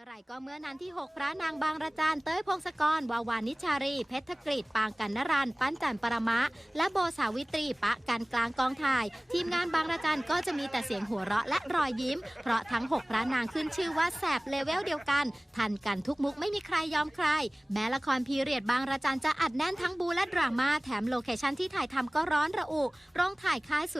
อไหร่ก็เมื่อนั้นที่ 6 พระนางบางระจานเต้ยพงศกร วาวานิชารี เพชรกรีดปางกันนรันปั้นจันปรมะ และโบสาวิตรีปะกันกลางกองถ่าย ทีมงานบางระจันก็จะมีแต่เสียงหัวเราะและรอยยิ้ม เพราะทั้ง 6 พระนางขึ้นชื่อว่าแสบเลเวลเดียวกัน ทันกันทุกมุกไม่มีใครยอมใคร แม้ละครพีเรียดบางระจันจะอัดแน่นทั้งบูและดราม่าแถมโลเคชั่นที่ถ่ายทำก็ร้อนระอุโรงถ่ายค่ายสุ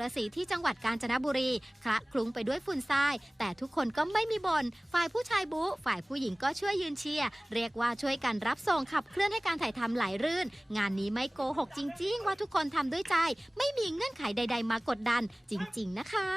รศรีที่จังหวัดกาญจนบุรีคละคลุ้งไปด้วยฝุ่นทราย แต่ทุกคนก็ไม่มีบน่นฝ่ายผู้ชายบูฝ่ายผู้หญิงก็ช่วยยืนเชียร์เรียกว่าช่วยกันรับส่งขับเคลื่อนให้การถ่ายทำไหลรื่น งานนี้ไม่โกหกจริง ๆ ว่าทุกคนทำด้วยใจ ไม่มีเงื่อนไขใด ๆ มากดดัน จริง ๆ นะคะ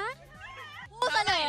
ผู้เสนอ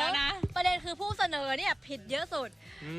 ประเด็นคือผู้เสนอเนี่ยผิดเยอะสุด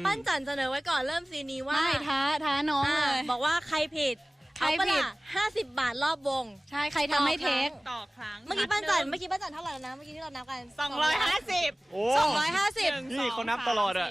ปั้นจันเสนอไว้ก่อนเริ่มซีนนี้ว่าไม่ท้าท้าน้องอ่าเลย บอกว่าใครผิด ใครผิดห้าสิบบาทรอบวง ใช่ ใครทำไม่เทค ต่อครั้งเมื่อกี้ปั้นจันเมื่อกี้ปั้นจันเท่าไหร่แล้วนะ เมื่อกี้ที่เรานับกันสองร้อยห้าสิบโอ้สองร้อยห้าสิบนี่เขานับตลอดอะ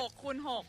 หกคูณหก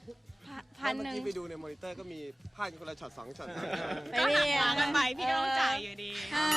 พันหนึ่งเมื่อกี้ไปดูในมอนิเตอร์ก็มีพลาดคนละช็อตสองช็อตสามช็อตไปเรียมากันไปพี่ก็ต้องจ่ายอยู่ดีอ่า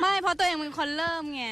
ไม่เพราะตัวเองเป็นคนเริ่มไง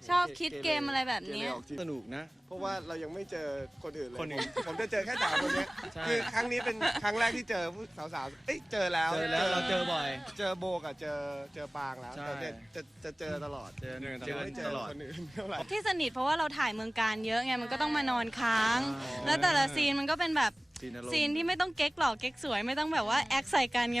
ชอบคิดเกมอะไรแบบเนี้ยเกเรออกจริงสนุกนะ เพราะว่าเรายังไม่เจอคนอื่นเลยคนอื่นผมผมจะเจอแค่สามคนเนี้ยใช่ คือครั้งนี้เป็นครั้งแรกที่เจอผู้สาวๆเอ้ยเจอแล้วเจอแล้วเราเจอบ่อย เจอโบกับเจอเจอปางแล้วใช่ แต่จะจะจะเจอตลอดเจอเจอไม่เจอตลอด คนอื่นเท่าไหร่ ที่สนิทเพราะว่าเราถ่ายเมืองการเยอะไงมันก็ต้องมานอนค้างแล้วแต่ละซีนมันก็เป็นแบบซีนอารมณ์ซีนที่ไม่ต้องเก๊กหรอกเก๊กสวยไม่ต้องแบบว่าแอคใส่กันไง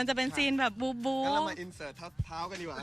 มันจะเป็นซีนแบบบูบูงั้นเรามาอินเสิร์ตเท้ากันดีกว่า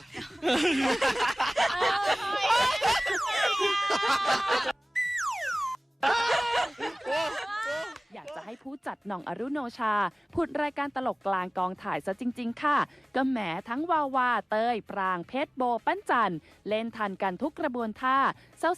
ห้ผู้จัดหน่องอรุโนชาพูดรายการตลกกลางกองถ่ายซะจริง ๆ ค่ะ ก็แหมทั้งวาวาเตย ปรางเพชรโบปั้นจันเล่นทันกันทุกกระบวนท่า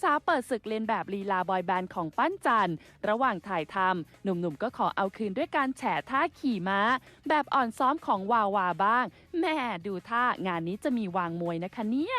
สาวๆเปิดศึกเรียนแบบลีลาบอยแบนด์ของปั้นจันระหว่างถ่ายทำหนุ่มๆก็ขอเอาคืนด้วยการแฉท่าขี่ม้า แบบอ่อนซ้อมของวาวาบ้างแหม่ดูท่างานนี้จะมีวางมวยนะคะเนี่ย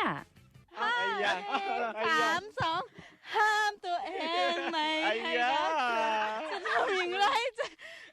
สามสองห้ามตัวเองไม่ ไอ้ ให้ ยา รักจะทำอย่างไรจะ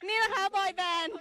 นี่นะคะบ อยแบนด์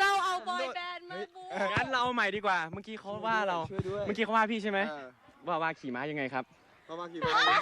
เราเอาบอยแบนด์มาบูงั้นเราเอาใหม่ดีกว่า เมื่อกี้เขาว่าเรา ช่วยด้วย เมื่อกี้เขาว่าพี่ใช่ไหม เออว่าว่าขี่ม้ายังไงครับประมาณกี่บาท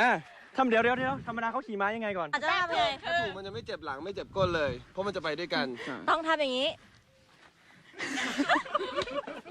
อะทำเดี๋ยวเดี๋ยวเดี๋ยวธรรมดาเขาขี่ม้ายังไงก่อน อาจจะทำยังไงถ้าถูกมันจะไม่เจ็บหลังไม่เจ็บก้นเลย เพราะมันจะไปด้วยกันต้องทำอย่างนี้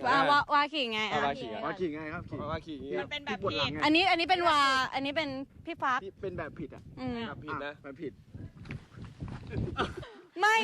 วาวาวาขี่ไงว่าอะว่าขี่อะว่าขี่ไงครับขี่ว่าขี่อย่างงี้มันเป็นแบบปวดหลังผิดไงอันนี้อันนี้เป็นวา อันนี้เป็นพี่ฟักที่เป็นแบบผิดอะอืมแบบผิดนะแบบผิดไม่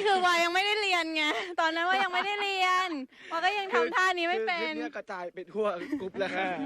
คือวายังไม่ได้เรียนไงตอนนั้นว่ายังไม่ได้เรียนวาก็ยังทำท่านี้ไม่เป็นคือคลิปเนี้ยกระจายไปทั่วกรุ๊ปแล้วอื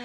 ม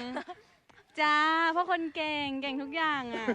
จ้าเพราะคนเก่งเก่งทุกอย่างอะ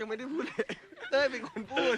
ยังไม่ได้พูดเลยเต้ยเป็นคนพูด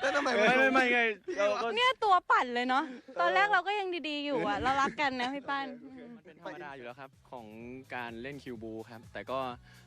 แล้วทำไมไม่ไม่ไม่ไงเราก็เนี่ยตัวปั่นเลยเนาะตอนแรกเราก็ยังดีๆอยู่อะ เรารักกันนะพี่ปั้นมันเป็นธรรมดาอยู่แล้วครับ ของการเล่นคิวบูครับ แต่ก็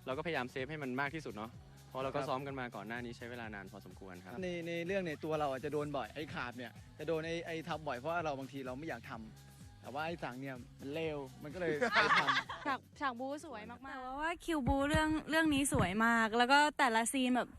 เราก็พยายามเซฟให้มันมากที่สุดเนาะ เพราะเราก็ซ้อมกันมาก่อนหน้านี้ใช้เวลานานพอสมควรครับ ในในเรื่องเนี่ยตัวเราอาจจะโดนบ่อยไอ้ขาบเนี่ยจะโดนไอ้ไอ้ทำบ่อยเพราะว่าเราบางทีเราไม่อยากทำแต่ว่าไอ้สั่งเนี่ยมันเลวมันก็เลยไปทำ ฉากฉากบูสวยมากๆแต่ว่าว่าคิวบูเรื่องเรื่องนี้สวยมาก แล้วก็แต่ละซีนแบบ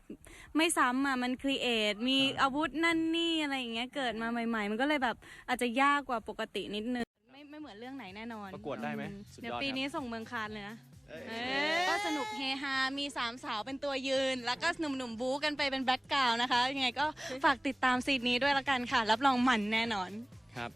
ไม่ซ้ำอะมันครีเอทมีอาวุธนั่นนี่อะไรอย่างเงี้ยเกิดมาใหม่ๆ มันก็เลยแบบอาจจะยากกว่าปกตินิดนึง ไม่ไม่เหมือนเรื่องไหนแน่นอนประกวดได้ไหมอืสุดยอดเดี๋ยวปีนี้ส่งเมืองคานเลยนะเอ้ยเออก็ สนุกเฮฮา มีสามสาวเป็นตัวยืน แล้วก็หนุ่มๆบู๊กันไปเป็นแบ็กกราวน์นะคะ ยังไงก็ฝากติดตามซีนนี้ด้วยละกันค่ะ รับรองมันแน่นอน ครับ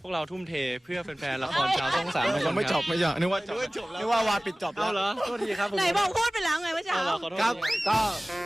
พวกเราทุ่มเทเพื่อแฟนๆละครชาวช่องสามทุกคนยังไม่จบไม่จบนึกว่าจบนึกว่าจบแล้วนึกว่าวาปิดจบแล้เอาวเหรอโทษทีครับผมไหนบอกพูดไปแล้วไงเมื่อเช้าเอาเหรอขอโทษครับทีก็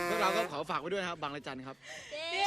พวกเราก็ขอฝากไว้ด้วยนะครับบางระจันครับ เย้